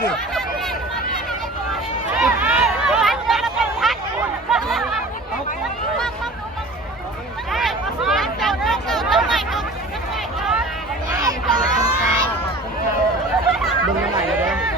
ถติเบิ่งใหม่เลยเด้อ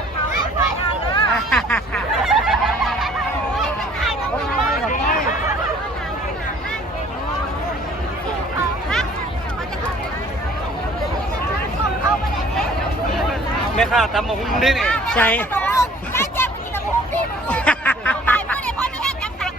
แม่ค้าตำมาหุ้มด้วยนี่ใช่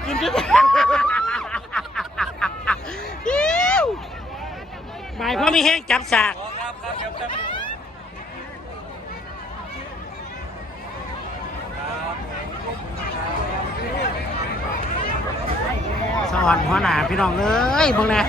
กินทุกยิ้วหมายเพราะมีแห้งจับสากครับครับครับครับสวรรค์หัวหน้าพี่น้องเอ้ยเบิ่งแน่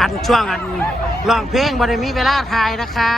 อันช่วงอันร้องเพลงบ่ได้มีเวลาถ่ายนะคะ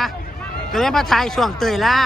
ก็เลยมาถ่ายช่วงเตยล่า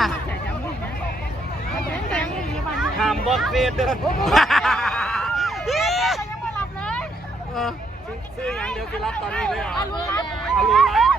ห้ามบอกเฟสเด้อเออซื้ออย่างเดียวคือรับตอนนี้เลยเหรออรุณรัตน์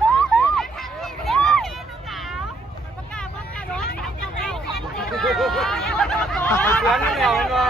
สวนนั่นแหละมันว่า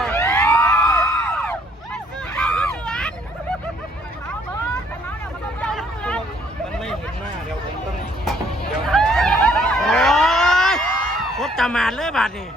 มันไม่เห็นหน้าเดี๋ยวผมต้องเดี๋ยว โอ้ยพบ ตามาดเลยบาดนี้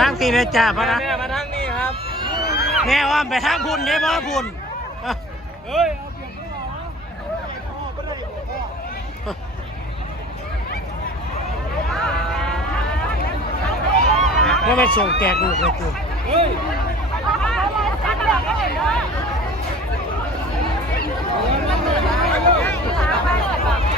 ทางตีนะจ้าพะนะแม่มาทางนี้ครับ แม่ว่าไปทางพุ่นเด้บ่พุ่นเอ้อเฮ้ยเอาเปลี่ยนไม่หรอพ่อไม่ได้พ่อว่าเป็นส่งแจกลูกเลยตัว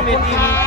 นอยู่บนเวที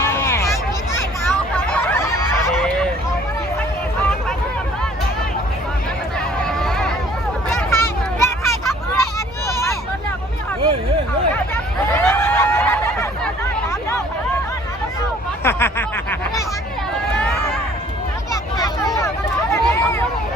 เฮ้ยเฮ้ยเฮ้ย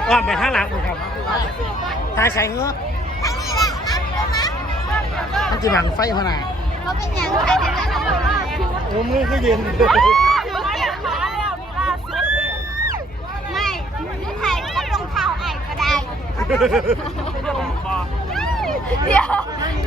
ว่าไปทางหลังเลยครับทายใส่เงือกมันจะบังไฟ พะนโอ้มือก็เย็นเดี๋ยว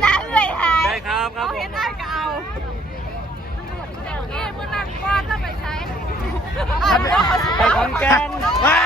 น้ำเลยหายได้ครับครับเอาเห็นได้ก็เอาเดี๋ยวนี้มื่อนั้นก้อนแล้วไปใช้ไปขอนแก่นว้า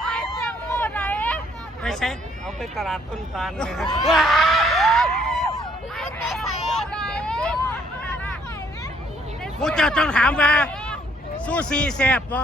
ไปเจ้าหมดไหนไปใช้เอาไปตลาดต้นตาลเลยครับว้า ไปใส่ไหนผู้เจ้าต้องถามว่าสู้ซีแสบบ่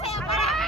เสียบ่ได้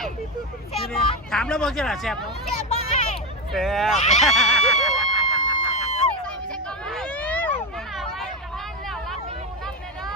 เสียบ่ถามแล้วบอกจะล่ะแสบบ่เสียบ่ได้แซ่บไม่ใช่ไม่ใช่ก้อนแล้วรับไปอยู่นั่นเลยเด้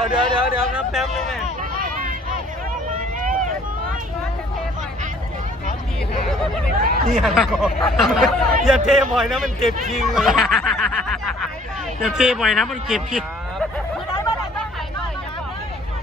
อเดี๋ยวเดี๋ยวเดี๋ยวเดี๋ยวครับแป๊บนึงแม่ นี่หันก่อนอย่าเทบ่อยนะมันเก็บจริงเลยจะเทบ่อยนะมันเก็บขี้ครับมือได้บ่ได้ก็หายหน่อยนะ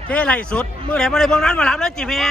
เทไหลสุดมือไหนมาได้เบางนั้นมารับแล้วจิเมีย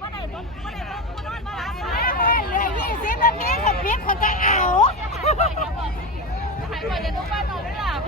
บ่ได้บ่บ่ได้บ่นอนมาเหลือยี่สิบนาทีกับพริกคนจะเอาหายก่อนจะรู้ว่านอนไม่หลับ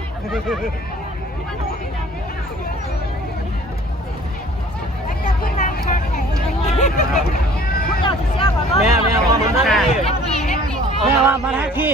ม่ว่ามาทักที่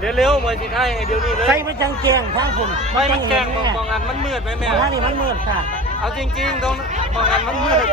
เดี๋ยวเร็วมาสิได้เดี๋ยวนี้เลยใส่ไปจังแจงทางผมไม่มันแกล้งมองมองอันมันมืดไหมแม่ทางนี้มันมืดค่ะ เอาจริงๆตรงมองอันมันมืด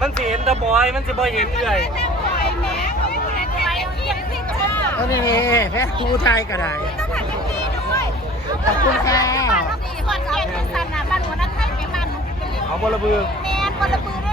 มันสิเห็นแตะบอยมันสิบ่เห็นเอื่อยเออนี่นี่แพ้ครูไทยก็ได้ขอบคุณค่ะเอาบอระบือ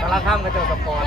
สารข้ามกระเจ้าสปอร์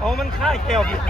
โอ้มันค่ายแก้วผิด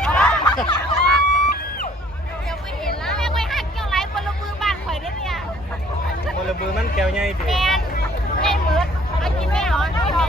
บอระบือมันแก้วใหญ่ดิ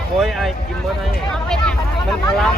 โอ้ยไอ้กินบ่ได้มันพลัง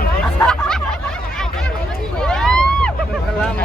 มันพพันล่ำ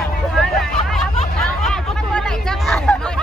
ก็ตัวไหนจะเข้าเลย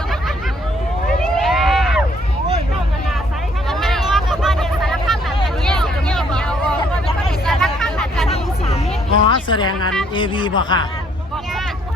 แสดงงาน AV บ่ค่ะ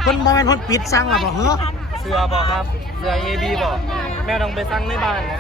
เพิ่นบ่แม่นเพิ่นปิดสั่งหรอบ่เฮ้อเสือบอกครับ เสือ AB บอก แม่ต้องไปสั่งในบ้านนะ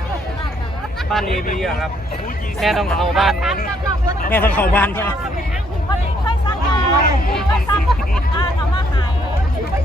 บ้าน AB อะครับ แม่ต้องเข้าบ้านนั้นแม่เพิ่นเข้าบ้านใช่ไหมค่อยสั่งอ่าค่อยสั่งอ่าเอามาหาย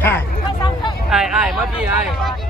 ค่ะค่อยสั่งเถอะไอ้ไอ้ายมาพี่ไอ้าย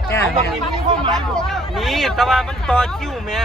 แม่เอาบักแม่นิมมีแต่ว่ามันต่อคิวแม่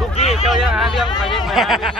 ลูกพี่เจ้ายังหาเรื่องใครยังไม่หาเรื่อง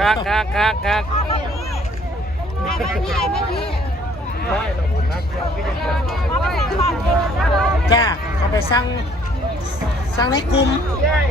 คักคักคักคักได้เราบุญนักเดียวก็ยังจะจ้าเขาไปสั่งสั่งในกลุ่ม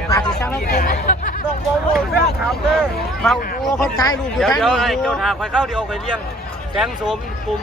ตาสิสั่งในกลุ่มน้องโบโบแม่ถามเลยเขาโอ้คนถ่ายรูปอยู่เดี๋ยวถ่ายเดี๋ยวรูปให้อยู่เจ้าถาคอยเข้าเดียวไปเลี้ยงแสงโสมกลุ่ม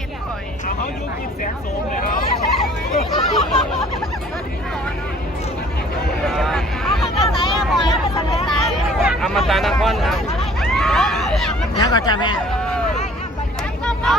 มันเขาอยู่กินแสงโสมเลยครับอมตะนครครับยังก็จ้าแม่อ๋อ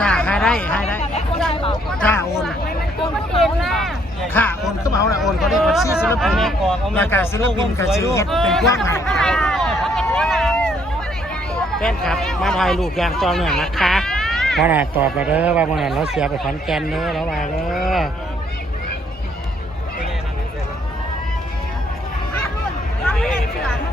จ้าให้ได้ให้ได้จ้าโอนค่าโอนก็เอาละโอนเขาเรียกว่าชื่อศิลปินรายการศิลปินกับชื่อเฮ็ดเป็นพวกไหน แฟนครับมาถ่ายรูปอย่างต่อเนื่องนะคะมาไหนตอบไปเด้อว่าเมื่อไหร่เราเสียไปขอนแก่นเด้อแล้วว่าเด้อ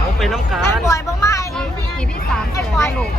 เขาเป็นน้ำกาไอ้รบอยบ่มาไอ้ปีที่สามไอ้บอยลูก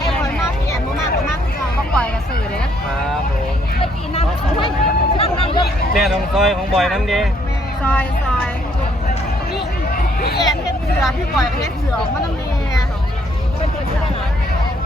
ไอ้บอยมาพี่แอนบ่มาบ่มาคือเราเขาปล่อยกระสือเลยนะครับผมไอ้ปีนั่งนั่งนั่งเล่นแม่ตรงซอยของบอยน้ำดีซอยซอยพี่พี่ แอนเฮ็ดเสือพี่บอยเฮ็ดเสือมันต้องมี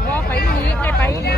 ว่าไปนี้เคยไปนี้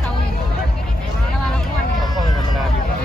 เขาฟังธรรมดาดีกว่า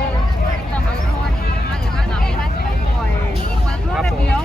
ครับผม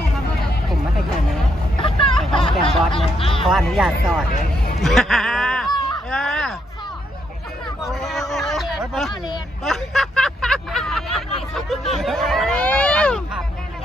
ผมไม่เคยเนเลยไปห้องแกมบอสเนี่ยขออนุญาตจอดเลยเออ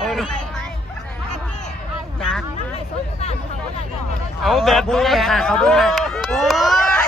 เออจ้า เอาแบบบุ้งเลยค่ะเขาบุ้งเลยโอ้ย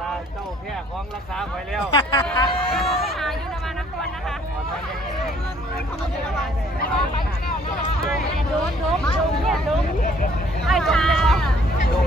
ลาเจ้าแพ้ของรักษาไว้แล้ว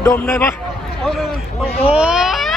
ดมเลยปะโอ้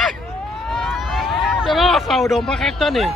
ยจะว่าเฝ้าดมปะแคคเตอร์นี่